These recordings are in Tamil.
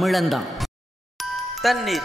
தமிழன்தான். தண்ணீர்.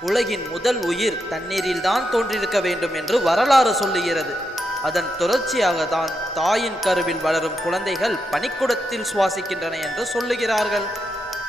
உலகின் முதல் உயிர் தண்ணீரில்தான் தோன்றியிருக்க வேண்டும் என்று வரலாறு சொல்லுகிறது. அதன் தொடர்ச்சியாக தான் தாயின் கருவில் வளரும் குழந்தைகள் பனிக்குடத்தில் சுவாசிக்கின்றன என்று சொல்லுகிறார்கள்.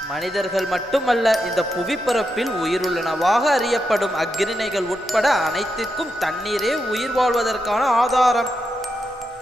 மனிதர்கள் மட்டுமல்ல இந்த புவிப்பரப்பில் உயிருள்ளனவாக அறியப்படும் அக்கிரிணைகள் உட்பட அனைத்திற்கும் தண்ணீரே உயிர் வாழ்வதற்கான ஆதாரம்.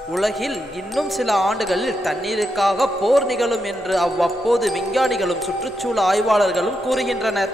உலகில் இன்னும் சில ஆண்டுகளில் தண்ணீருக்காக போர் நிகழும் என்று அவ்வப்போது விஞ்ஞானிகளும் சுற்றுச்சூழல் ஆய்வாளர்களும் கூறுகின்றனர்.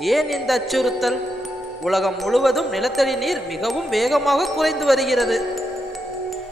ஏன் இந்த அச்சுறுத்தல்? உலகம் முழுவதும் நிலத்தடி நீர் மிகவும் வேகமாக குறைந்து வருகிறது.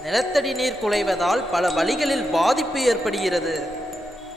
நிலத்தடி நீர் குறைவதால் பல வழிகளில் பாதிப்பு ஏற்படுகிறது.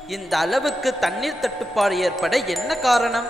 இந்த அளவுக்கு தண்ணீர் தட்டுப்பாடு ஏற்பட என்ன காரணம்?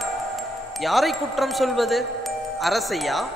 யாரை குற்றம் சொல்வது? அரசையா?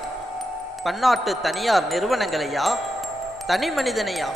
பன்னாட்டு தனியார் நிறுவனங்களையா? தனி மனிதனையா?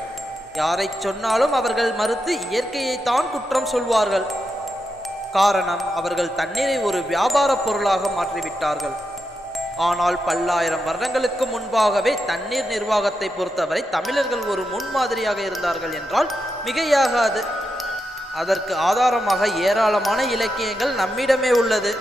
யாரை சொன்னாலும் அவர்கள் மறுத்து இயற்கையைத்தான் குற்றம் சொல்வார்கள். காரணம் அவர்கள் தண்ணீரை ஒரு வியாபார பொருளாக மாற்றிவிட்டார்கள். ஆனால் பல்லாயிரம் வருடங்களுக்கு முன்பாகவே தண்ணீர் நிர்வாகத்தை பொறுத்தவரை தமிழர்கள் ஒரு முன்மாதிரியாக இருந்தார்கள் என்றால் மிகையாகாது. அதற்கு ஆதாரமாக ஏராளமான இலக்கியங்கள் நம்மிடமே உள்ளது.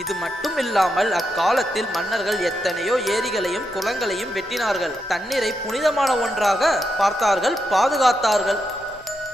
இது மட்டும் இல்லாமல் அக்காலத்தில் மன்னர்கள் எத்தனையோ ஏரிகளையும் குளங்களையும் வெட்டினார்கள். தண்ணீரை புனிதமான ஒன்றாக பார்த்தார்கள் பாதுகாத்தார்கள்.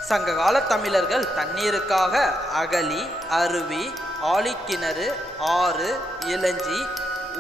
சங்ககால தமிழர்கள் தண்ணீருக்காக அகலி அருவி ஆழிக்கிணறு ஆறு இளஞ்சி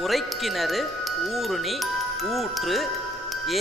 உரைக்கிணறு ஊருணி ஊற்று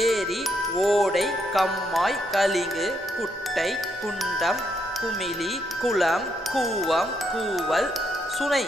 ஏரி ஓடை கம்மாய் கலிங்கு குட்டை குண்டம் குமிழி குளம் கூவம் கூவல் சுனை.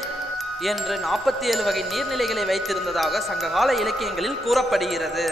என்று நாற்பத்தி ஏழு வகை நீர்நிலைகளை வைத்திருந்ததாக சங்ககால இலக்கியங்களில் கூறப்படுகிறது.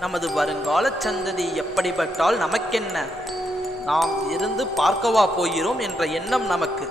நமது வருங்கால சந்ததி எப்படிப்பட்டால் நமக்கென்ன? நாம் இருந்து பார்க்கவா போகிறோம் என்ற எண்ணம் நமக்கு.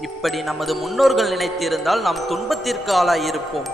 இப்படி நமது முன்னோர்கள் நினைத்திருந்தால் நாம் துன்பத்திற்கு ஆளாயிருப்போம்.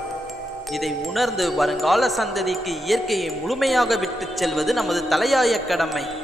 இதை உணர்ந்து வருங்கால சந்ததிக்கு இயற்கையை முழுமையாக விட்டுச் செல்வது நமது தலையாய கடமை.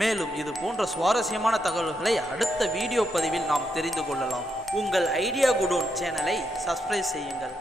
மேலும் இது போன்ற சுவாரஸ்யமான தகவல்களை அடுத்த வீடியோ பதிவில் நாம் தெரிந்து கொள்ளலாம். உங்கள் ஐடியா குடோன் சேனலை சப்ஸ்கிரைப் செய்யுங்கள்.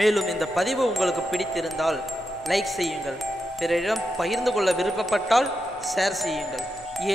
மேலும் இந்த பதிவு உங்களுக்கு பிடித்திருந்தால் லைக் செய்யுங்கள். பிறரிடம் பகிர்ந்து கொள்ள விருப்பப்பட்டால் ஷேர் செய்யுங்கள்.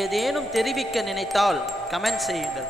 ஏதேனும் தெரிவிக்க நினைத்தால் கமெண்ட் செய்யுங்கள்.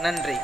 நன்றி.